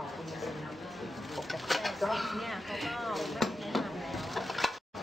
ปกติก็เนี่ยเขาก็ไม่แนะนำแล้ว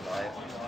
ร้อยอันอ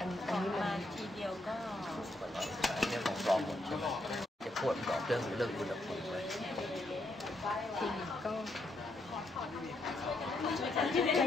อันอกนี้มัมานทีเดียวก็กว่าร้อยอันนี้ของปลอมหมดจะพูดกรอบเรื่องเรื่องอุณหภูมิไหมทีก็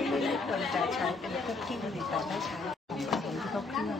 ไม่ไม่ควรจะใช้เป็นคุกกิ้งหรือแต่ไม่ใช้ผสมที่เขาเคลือบ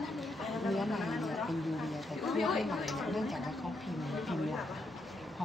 เนื้อในเนี่ยเป็นยูเรียแต่เคลือบไม่หม่เนี่ยเนื่องจากว่าเขาพิมพ์พิมพ์ลาย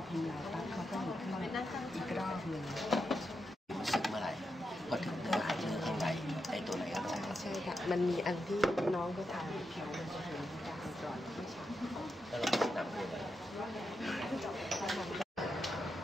พอพิมพ์ลายปั๊บเขาก็เลยเคลือบอีกรอบหนึ่งรู้สึกเมื่อไหร่พอถึงเนื้อหาเนื้อข้างในไอ้ตัวไหนครับใช่ค่ะมันมีอันที่น้องเขาทานผิวมันจะเห็นการก่อนไม่ชัดแล้วเราก็นำด้วย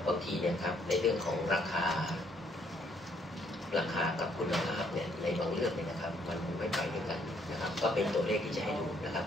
บางทีเนี่ยครับในเรื่องของราคา ราคากับคุณภาพเนี่ยในบางเรื่องเนี่ยนะครับ มันไม่ไปด้วยกันนะครับ ก็เป็นตัวเลขที่จะให้ดูนะครับ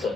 ส่วน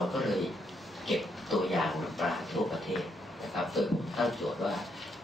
เราก็เลยเก็บางน้ำปลาทั่วประเทศนะครับโดยผมตั้งโจทย์ว่า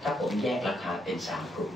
ถ้าผมแยกราคาเป็นสามกลุ่ม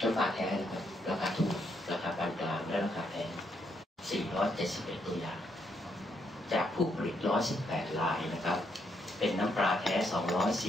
น้ำปลาแท้นะครับราคาถูกราคาปานกลางและราคาแพง471 ตัวอย่าง จากผู้ผลิต 118รายนะครับ เป็นน้ำปลาแท้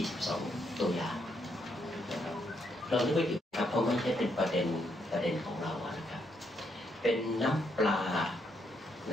242 ตัวอย่างนะครับเรานึกไม่ถึงครับเพราะไม่ใช่เป็นประเด็นประเด็นของเรานะครับ เป็นน้ำปลา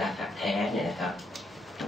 นะครับแท้เนี่ยนะครับ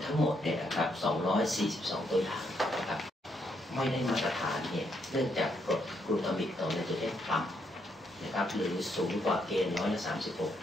ทั้งหมดเนี่ยนะครับ 242 ตัวอย่างนะครับ ไม่ได้มาตรฐานเนี่ย เนื่องจากกรดกลูตามิกต่อไนโตรเจนต่ำนะครับ หรือสูงกว่าเกณฑ์ร้อยละ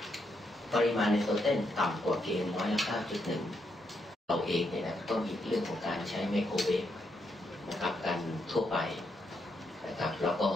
36 ปริมาณไนโตรเจนต่ำกว่าเกณฑ์ร้อยละ9.1 เราเองเนี่ยนะก็มีเรื่องของการใช้ไมโครเวฟนะครับกันทั่วไปนะครับ แล้วก็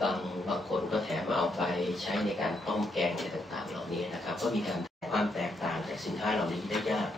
บางบางคนก็แถมเอาไปใช้ในการต้มแกงอะไรต่างๆ เหล่านี้นะครับ ก็มีการความแตกต่างจากสินค้าเหล่านี้ได้ยาก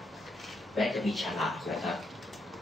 แม้จะมีฉลากนะครับ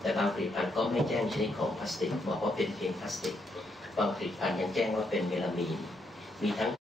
แต่บางผลิตภัณฑ์ก็ไม่แจ้งชนิดของพลาสติกบอกว่าเป็นเพียงพลาสติก บางผลิตภัณฑ์ยังแจ้งว่าเป็นเมลามีนมีทั้ง